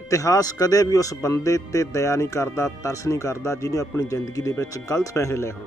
ਇਤਿਹਾਸ ਕਦੇ ਵੀ ਉਸ ਬੰਦੇ ਤੇ ਦਇਆ ਨਹੀਂ ਕਰਦਾ, ਤਰਸ ਨਹੀਂ ਕਰਦਾ ਜਿਹਨੇ ਆਪਣੀ ਜ਼ਿੰਦਗੀ ਦੇ ਵਿੱਚ ਗਲਤ ਫੈਸਲੇ ਲਏ ਹੋਣ।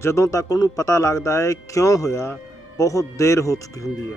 ਜਦੋਂ ਤੱਕ ਉਹਨੂੰ ਪਤਾ ਲੱਗਦਾ ਹੈ ਕਿਉਂ ਹੋਇਆ, ਬਹੁਤ ਦੇਰ ਹੋ ਚੁੱਕੀ ਹੁੰਦੀ ਆ।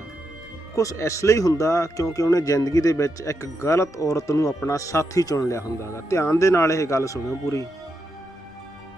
ਕੁਝ ਇਸ ਲਈ ਹੁੰਦਾ ਕਿਉਂਕਿ ਉਹਨੇ ਜ਼ਿੰਦਗੀ ਦੇ ਵਿੱਚ ਇੱਕ ਗਲਤ ਔਰਤ ਨੂੰ ਆਪਣਾ ਸਾਥੀ ਚੁਣ ਲਿਆ ਹੁੰਦਾਗਾ ਧਿਆਨ ਦੇ ਨਾਲ ਇਹ ਗੱਲ ਸੁਣਿਓ ਪੂਰੀ।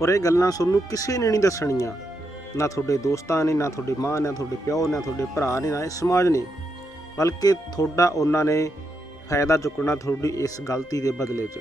ਔਰ ਇਹ ਗੱਲਾਂ ਤੁਹਾਨੂੰ ਕਿਸੇ ਨੇ ਨਹੀਂ ਦੱਸਣੀਆਂ। ਨਾ ਤੁਹਾਡੇ ਦੋਸਤਾਂ ਨੇ, ਨਾ ਤੁਹਾਡੀ ਮਾਂ, ਨੇ ਨਾ ਤੁਹਾਡੇ ਪਿਓ ਨੇ ਨਾ ਤੁਹਾਡੇ ਭਰਾ ਨੇ, ਨਾ ਇਹ ਸਮਾਜ ਨੇ। ਬਲਕਿ ਤੁਹਾਡਾ, ਉਹਨਾਂ ਨੇ ਫਾਇਦਾ ਚੁੱਕਣਾ ਤੁਹਾਡੀ ਇਸ ਗਲਤੀ ਦੇ ਬਦਲੇ 'ਚ।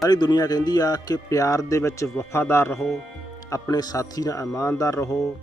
ਸਾਰੀ ਦੁਨੀਆ ਕਹਿੰਦੀ ਆ ਕਿ ਪਿਆਰ ਦੇ ਵਿੱਚ ਵਫਾਦਾਰ ਰਹੋ, ਆਪਣੇ ਸਾਥੀ ਨਾਲ ਇਮਾਨਦਾਰ ਰਹੋ।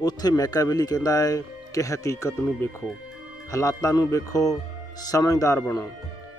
ਉੱਥੇ ਮੈਕਾਵੈਲੀ ਕਹਿੰਦਾ ਹੈ ਕਿ ਹਕੀਕਤ ਨੂੰ ਵੇਖੋ, ਹਾਲਾਤਾਂ ਨੂੰ ਵੇਖੋ, ਸਮਝਦਾਰ ਬਣੋ।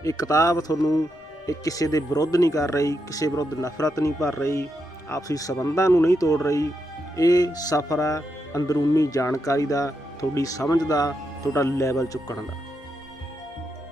ਇਹ ਕਿਤਾਬ ਤੁਹਾਨੂੰ ਇਹ ਕਿਸੇ ਦੇ ਵਿਰੁੱਧ ਨਹੀਂ ਕਰ ਰਹੀ, ਕਿਸੇ ਵਿਰੁੱਧ ਨਫ਼ਰਤ ਨਹੀਂ ਭਰ ਰਹੀ, ਆਪਸੀ ਸਬੰਧਾਂ ਨੂੰ ਨਹੀਂ ਤੋੜ ਰਹੀ। ਇਹ ਸਫ਼ਰ ਆ ਅੰਦਰੂਨੀ ਜਾਣਕਾਰੀ ਦਾ, ਤੁਹਾਡੀ ਸਮਝ ਦਾ, ਤੁਹਾਡਾ ਲੈਵਲ ਚੁੱਕਣ ਦਾ।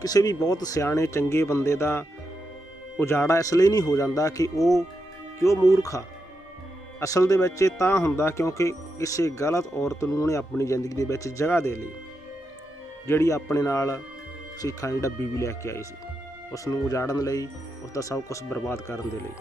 ਕਿਸੇ ਵੀ ਬਹੁਤ ਸਿਆਣੇ, ਚੰਗੇ ਬੰਦੇ ਦਾ ਉਜਾੜਾ ਇਸ ਲਈ ਨਹੀਂ ਹੋ ਜਾਂਦਾ ਕਿ ਉਹ ਕਿਉਂ ਮੂਰਖ ਆ। ਅਸਲ ਦੇ ਵਿੱਚ ਇਹ ਤਾਂ ਹੁੰਦਾ ਕਿਉਂਕਿ ਕਿਸੇ ਗਲਤ ਔਰਤ ਨੂੰ ਉਹਨੇ ਆਪਣੀ ਜ਼ਿੰਦਗੀ ਦੇ ਵਿੱਚ ਜਗ੍ਹਾ ਦੇ ਲਈ, ਜਿਹੜੀ ਆਪਣੇ ਨਾਲ ਸਿੱਖਾਂ ਦੀ ਡੱਬੀ ਵੀ ਲੈ ਕੇ ਆਈ ਸੀ। ਉਸ ਨੂੰ ਉਜਾੜਨ ਲਈ ਉਸ ਦਾ ਸਭ ਕੁਝ ਬਰਬਾਦ ਕਰਨ ਦੇ ਲਈ।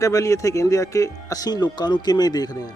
ਕਬਲੀ ਇੱਥੇ ਕਹਿੰਦੇ ਆ ਕਿ ਅਸੀਂ ਲੋਕਾਂ ਨੂੰ ਕਿਵੇਂ ਦੇਖਦੇ ਆ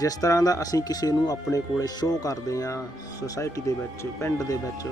ਜਿਸ ਤਰ੍ਹਾਂ ਦਾ ਅਸੀਂ ਕਿਸੇ ਨੂੰ ਆਪਣੇ ਕੋਲੇ ਸ਼ੋਅ ਕਰਦੇ ਆ ਸੋਸਾਇਟੀ ਦੇ ਵਿੱਚ, ਪਿੰਡ ਦੇ ਵਿੱਚ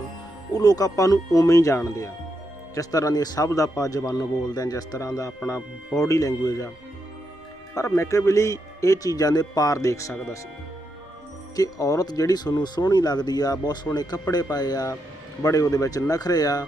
ਉਹ ਲੋਕ ਆਪਾਂ ਨੂੰ ਉਵੇਂ ਹੀ ਜਾਣਦੇ ਆ। ਜਿਸ ਤਰ੍ਹਾਂ ਦੀ ਸਭ ਦਾ ਆਪਾਂ ਜ਼ਬਾਨੋਂ ਬੋਲਦੇ ਆ, ਜਿਸ ਤਰ੍ਹਾਂ ਦਾ ਆਪਣਾ ਬੋਡੀ ਲੈਂਗੁਏਜ ਆ। ਪਰ ਮੈਕੇਵਿਲੀ ਇਹ ਚੀਜ਼ਾਂ ਦੇ ਪਾਰ ਦੇਖ ਸਕਦਾ ਸੀ ਕਿ ਔਰਤ ਜਿਹੜੀ ਤੁਹਾਨੂੰ ਸੋਹਣੀ ਲੱਗਦੀ ਆ, ਬਹੁਤ ਸੋਹਣੇ ਕੱਪੜੇ ਪਾਏ ਆ, ਬੜੇ ਉਹਦੇ ਵਿੱਚ ਨਖਰੇ ਆ,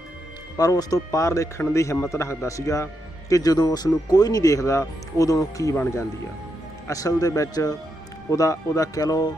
ਪਰ ਉਸ ਤੋਂ ਪਾਰ ਦੇਖਣ ਦੀ ਹਿੰਮਤ ਰੱਖਦਾ ਸੀਗਾ ਕਿ ਜਦੋਂ ਉਸ ਨੂੰ ਕੋਈ ਨਹੀਂ ਦੇਖਦਾ, ਉਦੋਂ ਕੀ ਬਣ ਜਾਂਦੀ ਆ। ਅਸਲ ਦੇ ਵਿੱਚ ਉਹਦਾ ਉਹਦਾ ਕਹਿ ਲਓ,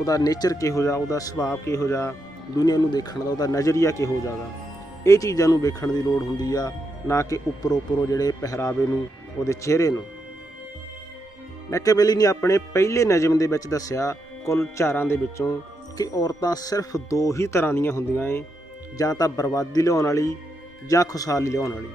ਉਹਦਾ ਨੇਚਰ ਕਿਹੋ ਜਿਹਾ, ਉਹਦਾ ਸੁਭਾਅ ਕਿਹੋ ਜਿਹਾ ਦੁਨੀਆ ਨੂੰ ਦੇਖਣ ਦਾ ਉਹਦਾ ਨਜ਼ਰੀਆ ਕਿਹੋ ਜਿਹਾ ਇਹ ਚੀਜ਼ਾਂ ਨੂੰ ਵੇਖਣ ਦੀ ਲੋੜ ਹੁੰਦੀ ਆ, ਨਾ ਕਿ ਉੱਪਰੋਂ ਉੱਪਰੋਂ ਜਿਹੜੇ ਪਹਿਰਾਵੇ ਨੂੰ, ਉਹਦੇ ਚਿਹਰੇ ਨੂੰ। ਮੈਕੇਵੈਲੀ ਨੇ ਆਪਣੇ ਪਹਿਲੇ ਨਜ਼ਮ ਦੇ ਵਿੱਚ ਦੱਸਿਆ, ਕੁੱਲ ਚਾਰਾਂ ਦੇ ਵਿੱਚੋਂ ਕਿ ਔਰਤਾਂ ਸਿਰਫ ਦੋ ਹੀ ਤਰ੍ਹਾਂ ਦੀਆਂ ਹੁੰਦੀਆਂ ਏ, ਜਾਂ ਤਾਂ ਬਰਬਾਦੀ ਲਿਆਉਣ ਵਾਲੀ ਜਾਂ ਖੁਸ਼ਹਾਲੀ ਲਿਆਉਣ ਵਾਲੀ।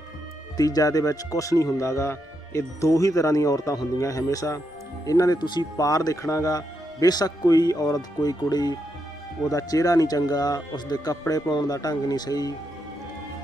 ਤੀਜਾ ਦੇ ਵਿੱਚ ਕੁਝ ਨਹੀਂ ਹੁੰਦਾਗਾ ਇਹ ਦੋ ਹੀ ਤਰ੍ਹਾਂ ਦੀਆਂ ਔਰਤਾਂ ਹੁੰਦੀਆਂ ਹਮੇਸ਼ਾ। ਇਹਨਾਂ ਦੇ ਤੁਸੀਂ ਪਾਰ ਦੇਖਣਾਗਾ ਬੇਸ਼ੱਕ ਕੋਈ ਔਰਤ, ਕੋਈ ਕੁੜੀ ਉਹਦਾ ਚਿਹਰਾ ਨਹੀਂ ਚੰਗਾ, ਉਸਦੇ ਕੱਪੜੇ ਪਾਉਣ ਦਾ ਢੰਗ ਨਹੀਂ ਸਹੀ।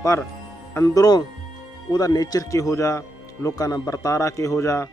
ਪਰ ਅੰਦਰੋਂ ਉਹਦਾ ਨੇਚਰ ਕਿਹੋ ਜਿਹਾ, ਲੋਕਾਂ ਨਾਲ ਵਰਤਾਰਾ ਕਿਹੋ ਜਿਹਾ,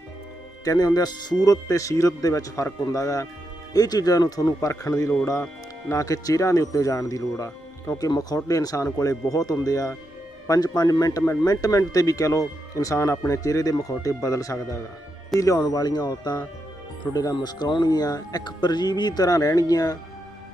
ਕਹਿੰਦੇ ਹੁੰਦੇ ਆ, ਸੂਰਤ ਤੇ ਸੀਰਤ ਦੇ ਵਿੱਚ ਫ਼ਰਕ ਹੁੰਦਾ ਗਾ। ਇਹ ਚੀਜ਼ਾਂ ਨੂੰ ਤੁਹਾਨੂੰ ਪਰਖਣ ਦੀ ਲੋੜ ਆ, ਨਾ ਕਿ ਚਿਹਰਿਆਂ ਦੇ ਉੱਤੇ ਜਾਣ ਦੀ ਲੋੜ ਆ। ਕਿਉਂਕਿ ਮਖੌਟੇ ਇਨਸਾਨ ਕੋਲੇ ਬਹੁਤ ਹੁੰਦੇ ਆ। 5-5 ਮਿੰਟ ਮਿੰਟ ਮਿੰਟ ਮਿੰਟ ਤੇ ਵੀ ਕਹ ਲੋ ਇਨਸਾਨ ਆਪਣੇ ਚਿਹਰੇ ਦੇ ਮਖੌਟੇ ਬਦਲ ਸਕਦਾ ਗਾ। ਇਹ ਲਿਆਉਣ ਵਾਲੀਆਂ ਔਰਤਾਂ ਤੁਹਾਡੇ ਨਾਲ ਮੁਸਕਰਾਉਣਗੀਆਂ, ਇੱਕ ਪਰਜੀਵੀ ਤਰ੍ਹਾਂ ਰਹਿਣਗੀਆਂ।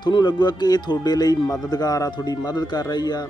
ਤੁਹਾਨੂੰ ਲੱਗੂਗਾ ਕਿ ਇਹ ਤੁਹਾਡੇ ਲਈ ਮਦਦਗਾਰ ਆ ਤੁਹਾਡੀ ਮਦਦ ਕਰ ਰਹੀ ਆ।